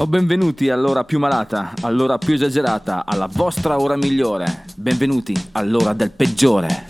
O benvenuti all'ora più malata, all'ora più esagerata, alla vostra ora migliore. Benvenuti all'ora del peggiore.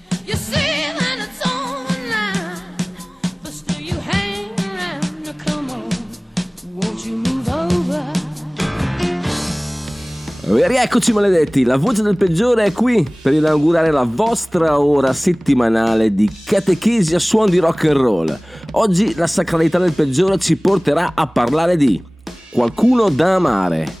E rieccoci maledetti, la voce del peggiore è qui per inaugurare la vostra ora settimanale di catechesi a suon di rock and roll. Oggi la sacralità del peggiore ci porterà a parlare di qualcuno da amare.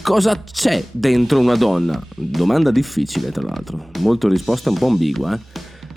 Cosa c'è dentro una donna? Domanda difficile tra l'altro, molto risposta un po' ambigua. eh?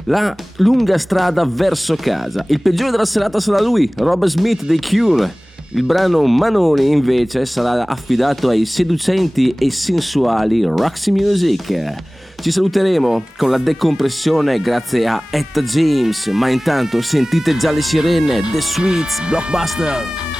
La lunga strada verso casa. Il peggiore della serata sarà lui, Rob Smith dei Cure. Il brano Manoni invece sarà affidato ai seducenti e sensuali Roxy Music. Ci saluteremo con la decompressione grazie a Etta James, ma intanto sentite già le sirene, The Sweets, Blockbuster.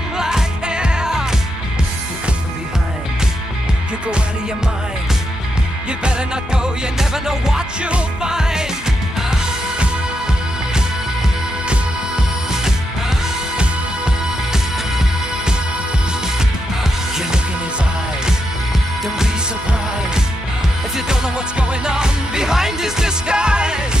What's going on behind his disguise.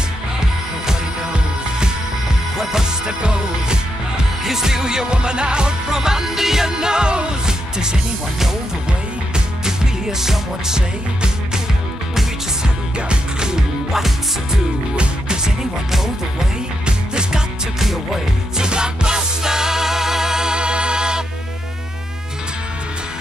Nobody knows where Buster goes. He steal your woman out from under your nose. Does anyone know the way? Did we hear someone say? We just haven't got a clue what to do. Does anyone know the way? There's got to be a way to Blockbuster.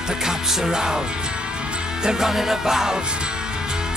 The cops are out. They're running about.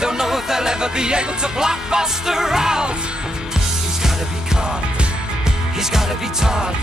Don't know if they'll ever be able to block Buster out. He's gotta be caught. He's gotta be taught.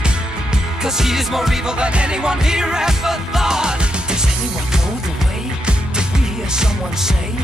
Cause he is more evil than anyone here ever thought. Does anyone know the way? Did we hear someone say?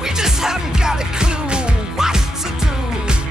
We just haven't got a clue what to do.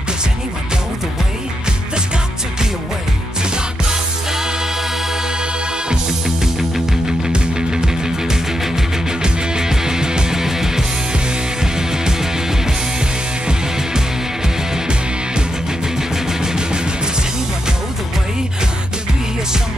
Does anyone know the way? There's got to be a way.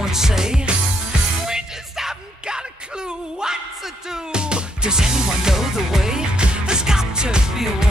Someone say? We just haven't got a clue what to do. Does anyone know the way? There's got to be a way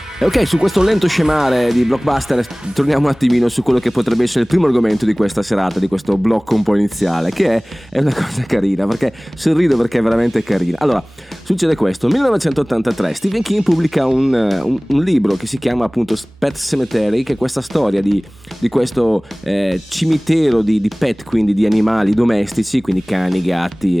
ok, su questo lento scemare di blockbuster torniamo un attimino su quello che potrebbe essere il primo argomento di questa serata, di questo blocco un po' iniziale, che è, è una cosa carina, perché sorrido perché è veramente carina. Allora, succede questo, 1983 Stephen King pubblica un, eh, un- un libro che si chiama appunto Pet Cemetery, che è questa storia di, di questo eh, cimitero di, di pet, quindi di animali domestici, quindi cani, gatti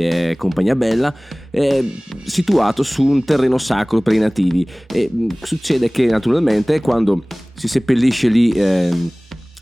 e compagnia bella, eh, situato su un terreno sacro per i nativi. E mh, succede che naturalmente quando si seppellisce lì ehm,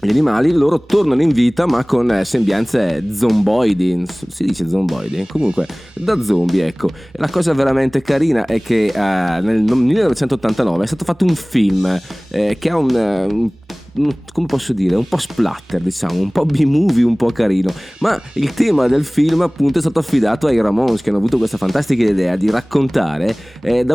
gli animali, loro tornano in vita ma con eh, sembianze zomboidi, si dice zomboidi, comunque da zombie ecco. La cosa veramente carina è che eh, nel 1989 è stato fatto un film eh, che ha un, eh, un mm, come posso dire, un po' splatter, diciamo, un po' B-movie, un po' carino. Ma il tema del film appunto è stato affidato ai Ramones che hanno avuto questa fantastica idea di raccontare eh, da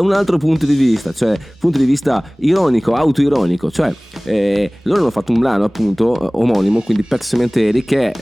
un altro punto di vista, cioè punto di vista ironico, autoironico, cioè eh, loro hanno fatto un brano appunto eh, omonimo, quindi Pet Cemetery, che è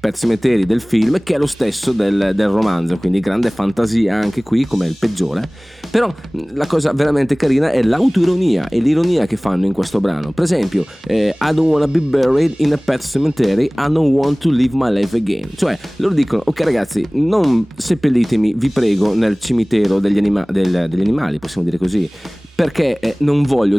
Pet Cemetery del film, che è lo stesso del, del romanzo, quindi grande fantasia anche qui, come il peggiore. Però la cosa veramente carina è l'autoironia e l'ironia che fanno in questo brano. Per esempio, eh, I don't wanna be buried in a pet cemetery, I don't want to live my life again. Cioè, loro dicono, ok ragazzi, non seppellitemi, vi prego, nel cimitero degli, anima- del- degli animali, possiamo dire così, perché eh, non voglio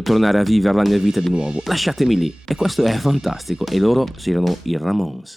tornare a vivere la mia vita di nuovo. Lasciatemi lì. E questo è fantastico. E loro si erano i Ramones.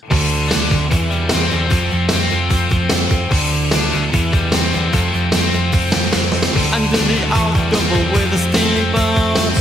Under the October with the steamboats,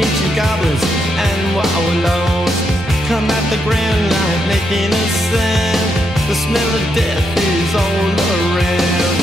ancient goblins and wallows come at the grand light making a sound. The smell of death is all around,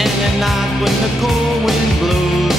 and at night when the cold wind blows,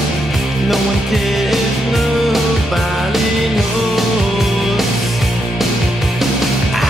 no one cares, nobody knows.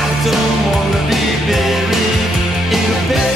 I don't wanna be buried in a pet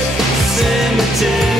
cemetery.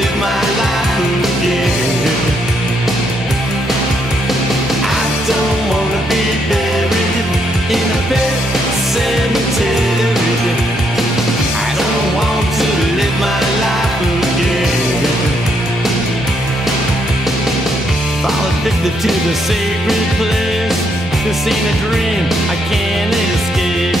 To the sacred place. This ain't a dream, I can't escape.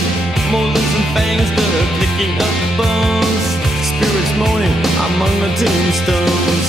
Molars and fangs, the of the bones. Spirits moaning among the tombstones.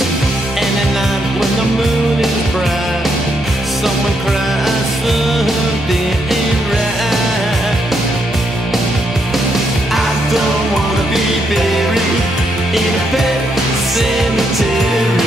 And at night when the moon is bright, someone cries for something right. I don't wanna be buried in a pet cemetery.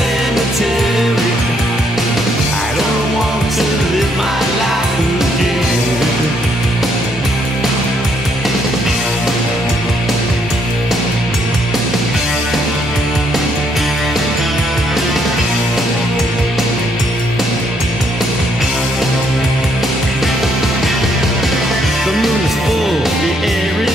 Cemetery. I don't want to live my life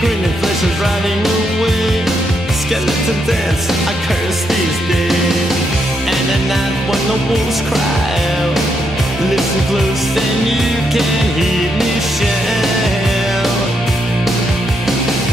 Victor is riding away. Skeleton dance, I curse these days. And at night when the wolves cry out, listen close and you can hear me shout.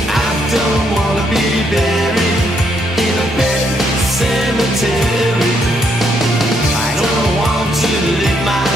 I don't wanna be buried in a pet cemetery. I don't want to live my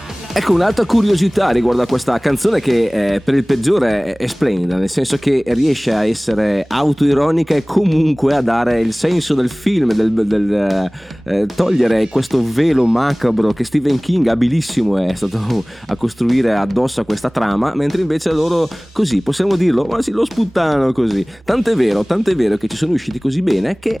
Ecco un'altra curiosità riguardo a questa canzone che eh, per il peggiore è, splendida, nel senso che riesce a essere autoironica e comunque a dare il senso del film, del, del, eh, eh, togliere questo velo macabro che Stephen King abilissimo è stato a costruire addosso a questa trama, mentre invece loro così, possiamo dirlo, ma sì, lo sputtano così. Tant'è vero, tant'è vero che ci sono riusciti così bene che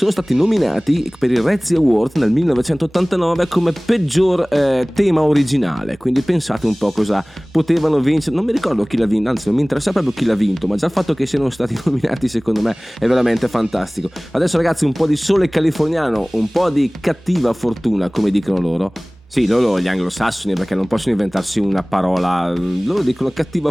sono stati nominati per il Razzie Award nel 1989 come peggior eh, tema originale. Quindi pensate un po' cosa potevano vincere. Non mi ricordo chi l'ha vinto, anzi, non mi interessa proprio chi l'ha vinto, ma già il fatto che siano stati nominati, secondo me, è veramente fantastico. Adesso, ragazzi, un po' di sole californiano, un po' di cattiva fortuna, come dicono loro. Sì, loro gli anglosassoni perché non possono inventarsi una parola. Loro dicono cattiva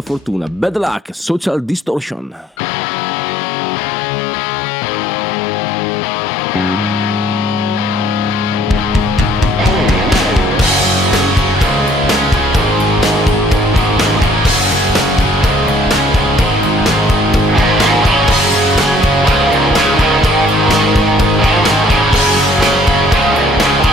fortuna. Bad luck, social distortion.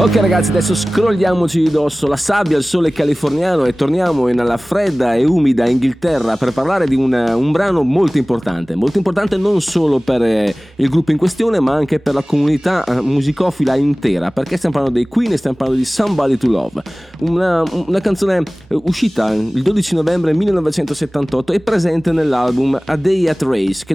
Ok ragazzi, adesso scrolliamoci di dosso la sabbia, il sole californiano e torniamo nella fredda e umida Inghilterra per parlare di un, un brano molto importante, molto importante non solo per eh, il gruppo in questione ma anche per la comunità eh, musicofila intera, perché stiamo parlando dei Queen e stiamo parlando di Somebody to Love, una, una canzone eh, uscita il 12 novembre 1978 e presente nell'album A Day at Race, che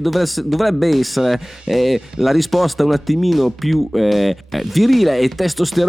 dovrebbe, dovrebbe essere eh, la risposta un attimino più eh, virile e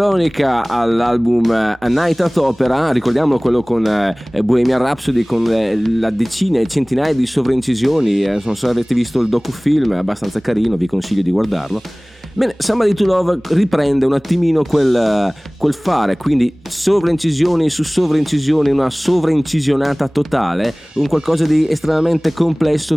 testosteronica all'album eh, A Night at Opera, ricordiamo quello con eh, Bohemian Rhapsody con eh, la decina e centinaia di sovraincisioni, eh, non so se avete visto il docufilm, è abbastanza carino, vi consiglio di guardarlo. Bene, Somebody to Love riprende un attimino quel, quel fare, quindi sovraincisioni su sovraincisioni, una sovraincisionata totale, un qualcosa di estremamente complesso,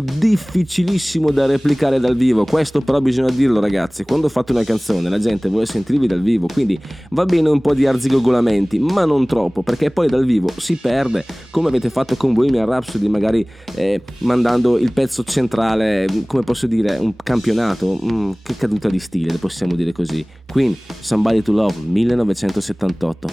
difficilissimo da replicare dal vivo. Questo però bisogna dirlo ragazzi, quando fate una canzone la gente vuole sentirvi dal vivo, quindi va bene un po' di arzigogolamenti, ma non troppo, perché poi dal vivo si perde, come avete fatto con Bohemian Rhapsody, magari eh, mandando il pezzo centrale, come posso dire, un campionato, Mm, che caduta di stile stile, possiamo dire così. Queen, Somebody to Love, 1978.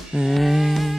Eh...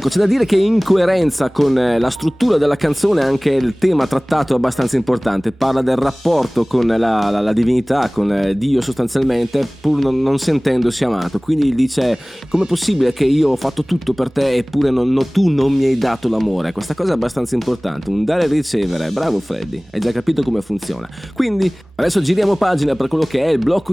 Ecco, c'è da dire che in coerenza con eh, la struttura della canzone anche il tema trattato è abbastanza importante. Parla del rapporto con la, la- la divinità, con eh, Dio sostanzialmente, pur non, non sentendosi amato. Quindi dice: Com'è possibile che io ho fatto tutto per te eppure non- no- tu non mi hai dato l'amore? Questa cosa è abbastanza importante. Un dare e ricevere. Bravo Freddy, hai già capito come funziona. Quindi adesso giriamo pagina per quello che è il blocco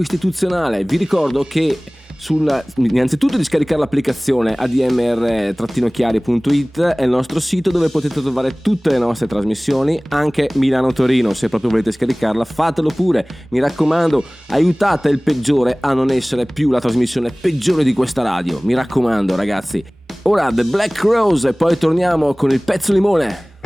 istituzionale. Vi ricordo che sul, innanzitutto di scaricare l'applicazione admr-chiari.it è il nostro sito dove potete trovare tutte le nostre trasmissioni, anche Milano-Torino, se proprio volete scaricarla, fatelo pure, mi raccomando, aiutate il peggiore a non essere più la trasmissione peggiore di questa radio, mi raccomando ragazzi. Ora The Black Rose e poi torniamo con il pezzo limone.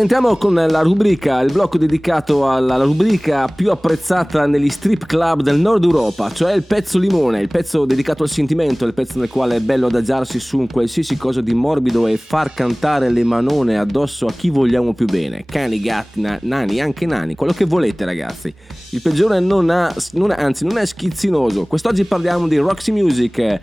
Rientriamo con la rubrica, il blocco dedicato alla la rubrica più apprezzata negli strip club del nord Europa, cioè il pezzo limone, il pezzo dedicato al sentimento, il pezzo nel quale è bello adagiarsi su un qualsiasi cosa di morbido e far cantare le manone addosso a chi vogliamo più bene, cani, gatti, na- nani, anche nani, quello che volete ragazzi. Il peggiore non ha, non anzi non è schizzinoso. Quest'oggi parliamo di Roxy Music,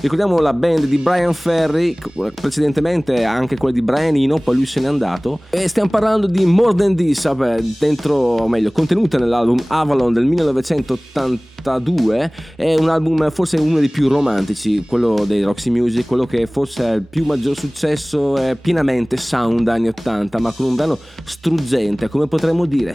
ricordiamo la band di Brian Ferry, precedentemente anche quella di Brian Eno, poi lui se n'è andato. E stiamo parlando di More Than This, vabbè, dentro, o meglio, contenuta nell'album Avalon del 1982. È un album forse uno dei più romantici, quello dei Roxy Music, quello che forse è il più maggior successo, è pienamente sound anni 80, ma con un brano struggente, come potremmo dire,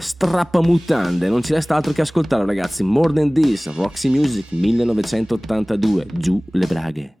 strappamutande. Non ci resta altro che ascoltare ragazzi, More Than This, Roxy Music 1982, giù le braghe.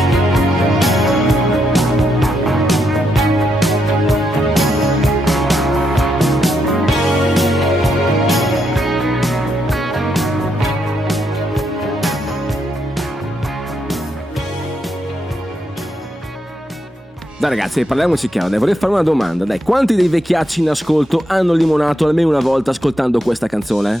Ragazzi, parliamoci chiaro, vorrei fare una domanda. Dai, quanti dei vecchiacci in ascolto hanno limonato almeno una volta ascoltando questa canzone?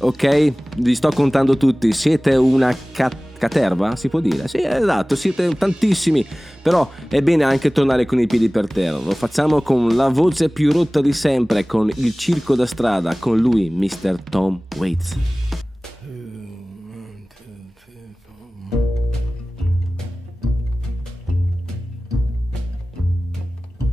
Ok? Vi sto contando tutti. Siete una ca- caterva? Si può dire? Sì, esatto, siete tantissimi. Però è bene anche tornare con i piedi per terra. Lo facciamo con la voce più rotta di sempre, con il circo da strada, con lui, Mr. Tom Waits.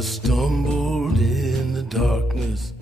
I stumbled in the darkness.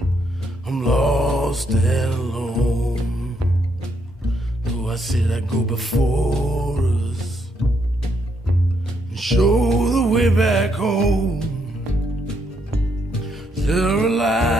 I'm lost and alone. Though I said I'd go before us and show the way back home. There a light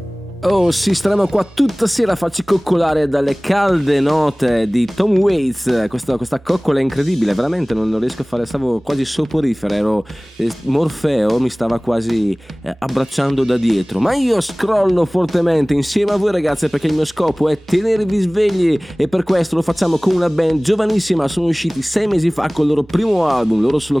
Sì, staremo qua tutta sera a farci coccolare dalle calde note di Tom Waits. Questa, questa coccola è incredibile, veramente non, non riesco a fare, stavo quasi soporifera, ero eh, Morfeo mi stava quasi eh, abbracciando da dietro. Ma io scrollo fortemente insieme a voi ragazze perché il mio scopo è tenervi svegli e per questo lo facciamo con una band giovanissima, sono usciti sei mesi fa con il loro primo album, loro sono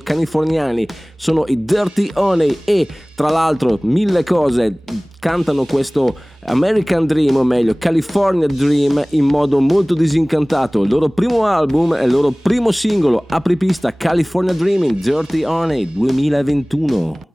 californiani, sono i Dirty Honey e tra l'altro mille cose cantano questo American Dream, o meglio California Dream, in modo molto disincantato. Il loro primo album è il loro primo singolo, apripista California Dreaming, Dirty Honey 2021.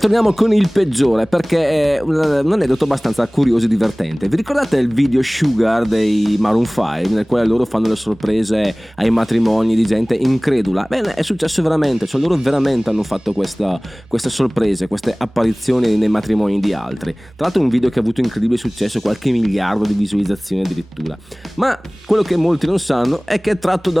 Torniamo con il peggiore perché è un aneddoto abbastanza curioso e divertente. Vi ricordate il video Sugar dei Maroon 5 nel quale loro fanno le sorprese ai matrimoni di gente incredula? Bene, è successo veramente, cioè loro veramente hanno fatto questa- queste sorprese, queste apparizioni nei matrimoni di altri. Tra l'altro un video che ha avuto incredibile successo, qualche miliardo di visualizzazioni addirittura. Ma quello che molti non sanno è che è tratto da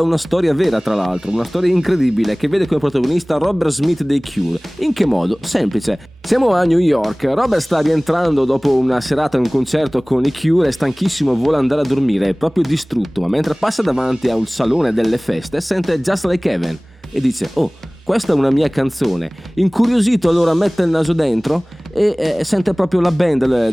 una storia vera, tra l'altro, una storia incredibile che vede come protagonista Robert Smith dei Cure. In che modo? Semplice. Siamo a New York, Robert sta rientrando dopo una serata in un concerto con i Cure, è stanchissimo, vuole andare a dormire, è proprio distrutto, ma mentre passa davanti a un salone delle feste sente Just Like Heaven e dice "Oh, questa è una mia canzone". Incuriosito allora mette il naso dentro e eh, sente proprio la band del,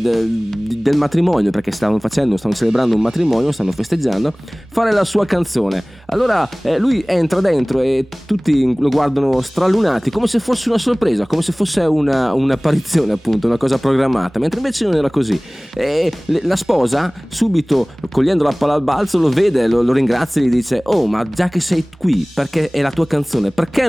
del- del matrimonio, perché stavano facendo, stanno celebrando un matrimonio, stanno festeggiando, fare la sua canzone. Allora eh, lui entra dentro e tutti lo guardano stralunati, come se fosse una sorpresa, come se fosse una, un'apparizione appunto, una cosa programmata, mentre invece non era così. E la sposa, subito cogliendo la palla al balzo, lo vede, lo, lo ringrazia e gli dice, oh ma già che sei qui, perché è la tua canzone, perché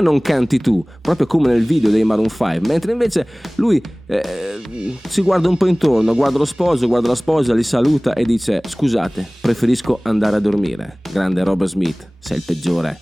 non canti tu? Proprio come nel video dei Maroon 5, mentre invece lui eh, si guarda un po' intorno, guarda lo sposo, guarda la sposa, li saluta e dice scusate, preferisco andare a dormire. Grande Robert Smith, sei il peggiore.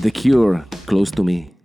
The Cure, close to me.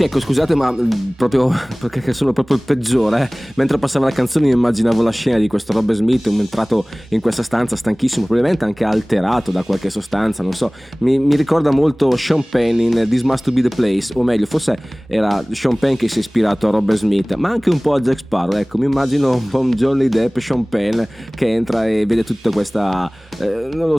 Sì, ecco, scusate, ma mh, proprio perché sono proprio il peggiore. eh. Mentre passava la canzone, io immaginavo la scena di questo Robert Smith entrato in questa stanza stanchissimo, probabilmente anche alterato da qualche sostanza, non so. Mi, mi ricorda molto Sean Penn in This Must Be the Place, o meglio, forse era Sean Penn che si è ispirato a Robert Smith, ma anche un po' a Jack Sparrow. Ecco, mi immagino un po' un Johnny Depp, Sean Penn che entra e vede tutta questa. eh, non lo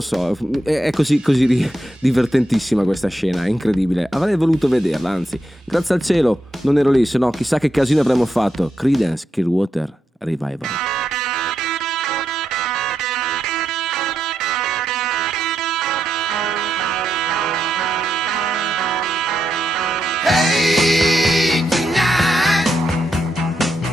so, è, così, così divertentissima questa scena, è incredibile. Avrei voluto vederla, anzi, grazie al cielo non ero lì, se no chissà che casino avremmo fatto. Credence Clearwater Revival.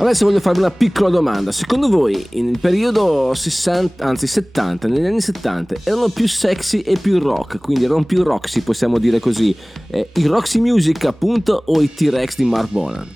Adesso voglio farvi una piccola domanda. Secondo voi, nel periodo 60, anzi 70, negli anni 70, erano più sexy e più rock? Quindi erano più roxy, possiamo dire così. Eh, I Roxy Music, appunto, o i T-Rex di Mark Bolan?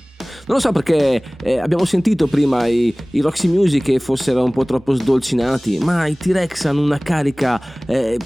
Non lo so perché eh, abbiamo sentito prima i, i Roxy Music che fossero un po' troppo sdolcinati, ma i T-Rex hanno una carica, eh,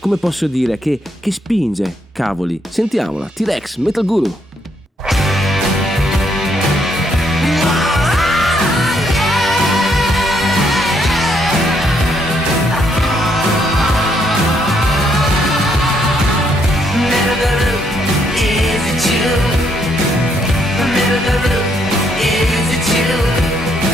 come posso dire, che, che spinge, cavoli. Sentiamola, T-Rex, Metal Guru.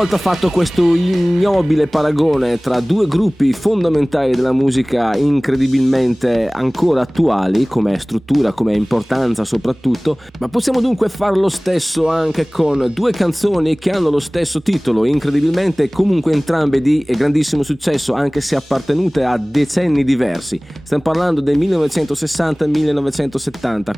Volta fatto questo ignobile paragone tra due gruppi fondamentali della musica incredibilmente ancora attuali, come struttura, come importanza soprattutto, ma possiamo dunque fare lo stesso anche con due canzoni che hanno lo stesso titolo, incredibilmente comunque entrambe di grandissimo successo, anche se appartenute a decenni diversi. Stiamo parlando del 1960 e 1970,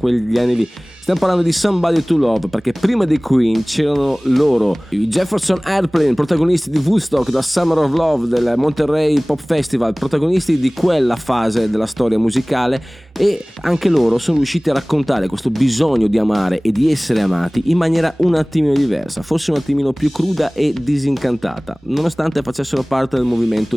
quegli anni lì. Stiamo parlando di Somebody to Love, perché prima dei Queen c'erano loro, i Jefferson Airplane, protagonisti di Woodstock, da Summer of Love, del Monterey Pop Festival, protagonisti di quella fase della storia musicale e anche loro sono riusciti a raccontare questo bisogno di amare e di essere amati in maniera un attimino diversa, forse un attimino più cruda e disincantata, nonostante facessero parte del movimento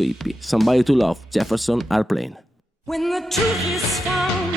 hippie. Somebody to Love, Jefferson Airplane. When the truth is found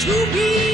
to be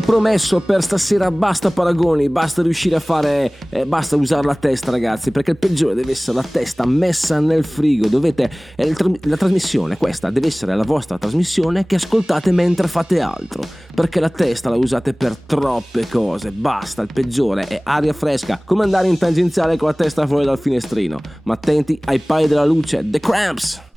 Promesso per stasera basta paragoni, basta riuscire a fare, eh, basta usare la testa ragazzi, perché il peggiore deve essere la testa messa nel frigo, dovete, il tra- la trasmissione questa deve essere la vostra trasmissione che ascoltate mentre fate altro, perché la testa la usate per troppe cose, basta, il peggiore è aria fresca, come andare in tangenziale con la testa fuori dal finestrino, ma attenti ai pai della luce, The Cramps!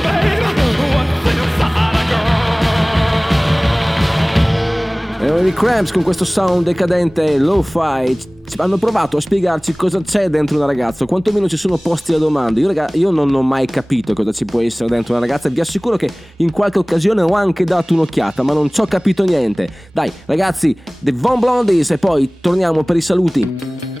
Cramps con questo sound decadente lo-fi hanno provato a spiegarci cosa c'è dentro una ragazza, o quantomeno ci sono posti la domanda. Io, raga, io non ho mai capito cosa ci può essere dentro una ragazza, vi assicuro che in qualche occasione ho anche dato un'occhiata, ma non ci ho capito niente. Dai, ragazzi, The Von Blondies e poi torniamo per i saluti.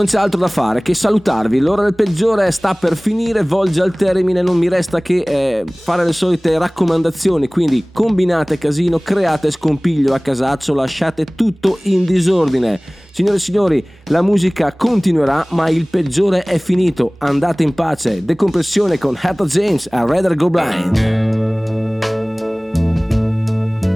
non c'è altro da fare che salutarvi. L'ora del peggiore sta per finire, volge al termine, non mi resta che eh, fare le solite raccomandazioni, quindi combinate casino, create scompiglio a casaccio, lasciate tutto in disordine. Signore e signori, la musica continuerà, ma il peggiore è finito. Andate in pace. Decompressione con Heather James a Radar Go Blind.